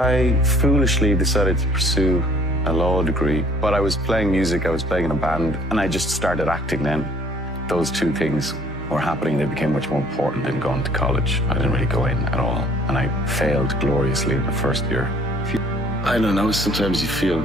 I foolishly decided to pursue a law degree, but I was playing music, I was playing in a band, and I just started acting then. Those two things were happening, they became much more important than going to college. I didn't really go in at all, and I failed gloriously in the first year. I don't know, sometimes you feel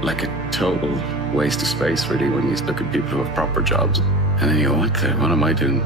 like a total waste of space, really, when you look at people who have proper jobs. And then you go, what, the, what am I doing?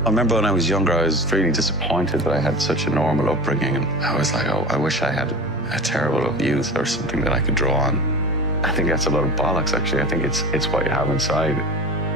I remember when I was younger, I was really disappointed that I had such a normal upbringing. And I was like, oh, I wish I had a terrible youth or something that I could draw on. I think that's a lot of bollocks, actually. I think it's, it's what you have inside.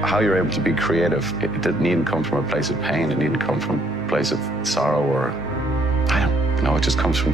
How you're able to be creative, it, it even come from a place of pain. It didn't come from a place of sorrow or, I don't know, it just comes from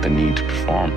the need to perform.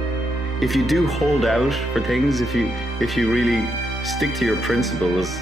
If you do hold out for things, if you if you really stick to your principles,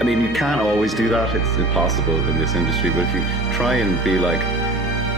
I mean, you can't always do that. It's impossible in this industry. But if you try and be like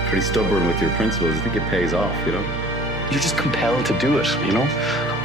pretty stubborn with your principles, I think it pays off. You know, you're just compelled to do it. You know,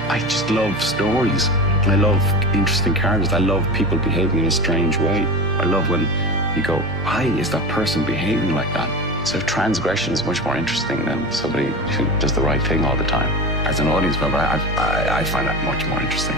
I just love stories. I love interesting characters. I love people behaving in a strange way. I love when you go, why is that person behaving like that? So transgression is much more interesting than somebody who does the right thing all the time. As an audience member, I, I, I find that much more interesting.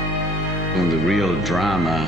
When the real drama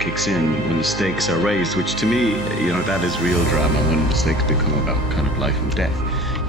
kicks in, when the stakes are raised, which to me, you know, that is real drama when the stakes become about kind of life and death.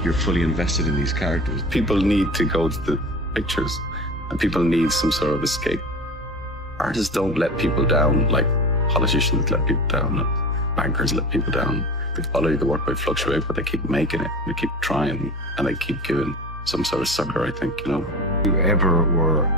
You're fully invested in these characters. People need to go to the pictures and people need some sort of escape. Artists don't let people down like politicians let people down, bankers let people down. They follow the work might fluctuate, but they keep making it, they keep trying, and they keep giving some sort of succour, I think, you know. You ever were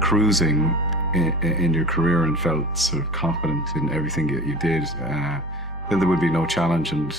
cruising in, in your career and felt sort of confident in everything that you did, uh, then there would be no challenge and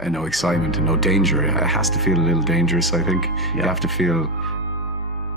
uh, no excitement and no danger. It has to feel a little dangerous, I think. Yeah. You have to feel,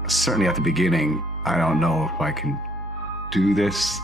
certainly at the beginning, I don't know if I can do this.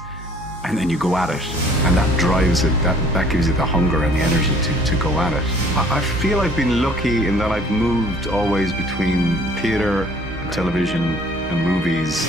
And then you go at it, and that drives it, that, that gives you the hunger and the energy to, to go at it. I, I feel I've been lucky in that I've moved always between theatre, television, and movies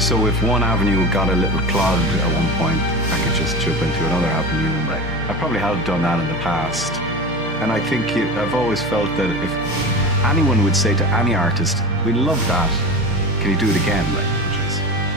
so if one avenue got a little clogged at one point, I could just jump into another avenue. Right. I probably have done that in the past. And I think it, I've always felt that if anyone would say to any artist, we love that, can you do it again? Like,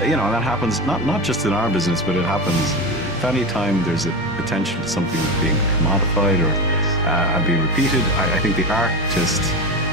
you know, that happens not, not just in our business, but it happens if any time there's a potential for something being commodified or uh, being repeated, I, I think the artist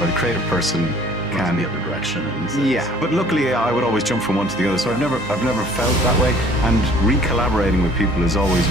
or the creative person can the other direction. yeah, but luckily I would always jump from one to the other, so I've never I've never felt that way. And re-collaborating with people is always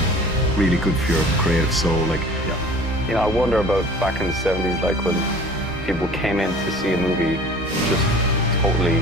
really good for your creative soul. Like, yeah. You know, I wonder about back in the '70s, like when people came in to see a movie just totally.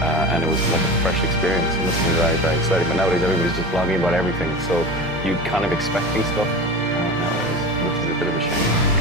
Uh, and it was like a fresh experience. It must be very, very exciting. But nowadays, everybody's just blogging about everything. So you kind of expecting stuff uh, nowadays, which is a bit of a shame.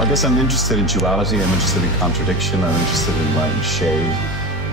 I guess I'm interested in duality, I'm interested in contradiction, I'm interested in light and shade.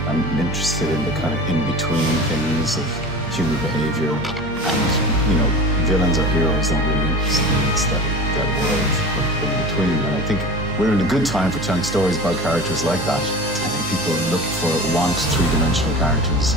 I'm interested in the kind of in-between things of human behavior. And, you know, villains or heroes don't really interest that, that world in between. And I think we're in a good time for telling stories about characters like that. I think people look for, want three-dimensional characters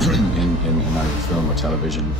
in, in, in either film or television.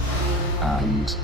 And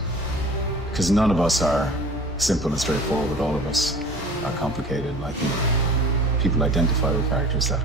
because none of us are simple and straightforward, all of us are complicated. And I think people identify with characters that,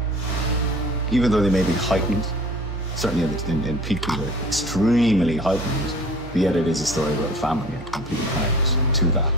even though they may be heightened, certainly in, in people are extremely heightened, but yet it is a story about family and completely connected to that.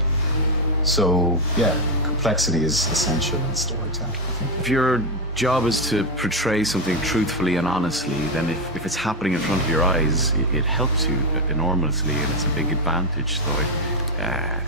So, yeah, complexity is essential in storytelling. If your job is to portray something truthfully and honestly, then if, if it's happening in front of your eyes, it, it helps you enormously and it's a big advantage. So, uh,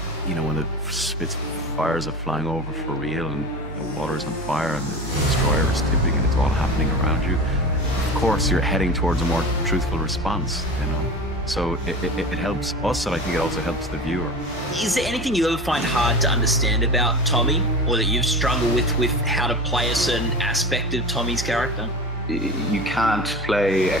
you know, when it spits fires are flying over for real and the water's on fire and the destroyer is tipping and it's all happening around you, of course you're heading towards a more truthful response, you know. So it, it, it, helps us, and I think it also helps the viewer. Is there anything you ever find hard to understand about Tommy, or that you've struggled with with how to play a certain aspect of Tommy's character? You can't play a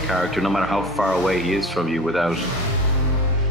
character, no matter how far away he is from you, without,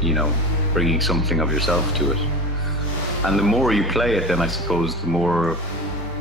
you know, bringing something of yourself to it. And the more you play it, then I suppose the more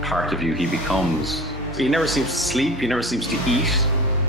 part of you he becomes. He never seems to sleep, he never seems to eat.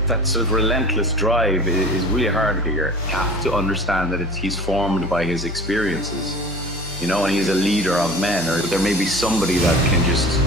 That sort of relentless drive is really hard here. You have to understand that he's formed by his experiences, you know, and he's a leader of men, or there may be somebody that can just,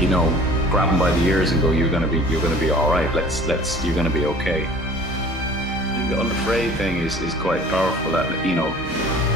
you know, grab him by the ears and go, "You're gonna be, you're gonna be all right. Let's, let's, you're gonna be okay." The unafraid thing is is quite powerful. That you know,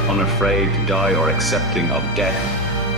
unafraid to die or accepting of death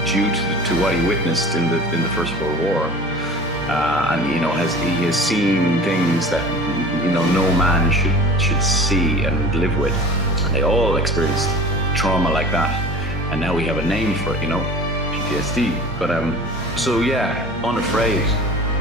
due to, to what he witnessed in the in the First World War, uh, and you know, has he has seen things that you know no man should should see and live with. And they all experienced trauma like that, and now we have a name for it. You know, PTSD. But um, so yeah, unafraid,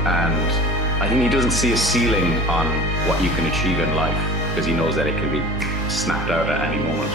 and I think he doesn't see a ceiling on what you can achieve in life because he knows that it can be snapped out at any moment.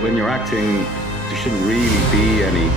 When you're acting, there shouldn't really be any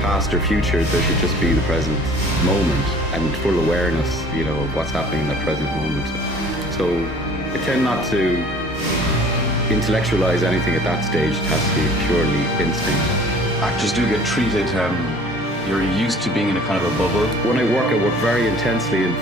past or future. There should just be the present moment and full awareness, you know, of what's happening in the present moment. So I tend not to intellectualize anything at that stage. It has to be purely instinct. Actors do get treated. Um, you're used to being in a kind of a bubble. When I work, I work very intensely and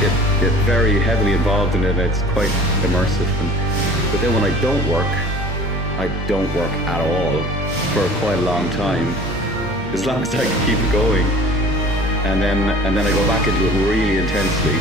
get, get very heavily involved in it. It's quite immersive. And, but then when I don't work, I don't work at all for quite a long time, as long as I can keep it going. And then and then I go back into it really intensely.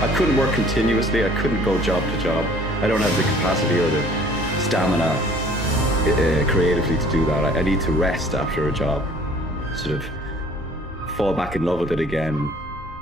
I couldn't work continuously. I couldn't go job to job. I don't have the capacity or the stamina uh, creatively to do that. I, I need to rest after a job, sort of fall back in love with it again,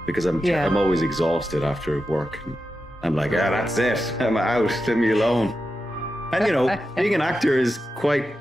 because I'm Yeah. I'm always exhausted after work. I'm like, yeah, that's it. I'm out. Leave me alone. And you know, being an actor is quite,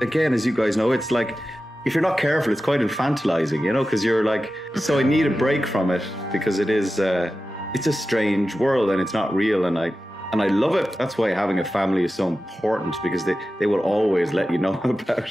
again, as you guys know, it's like if you're not careful, it's quite infantilizing, you know, because you're like, so I need a break from it because it is, uh, it's a strange world and it's not real, and I. And I love it. That's why having a family is so important because they, they will always let you know about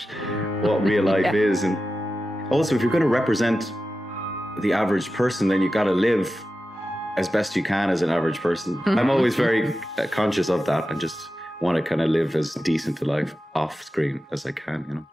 what real life Yeah. is. And also, if you're going to represent the average person, then you got to live as best you can as an average person. I'm always very uh, conscious of that and just want to kind of live as decent a life off screen as I can, you know.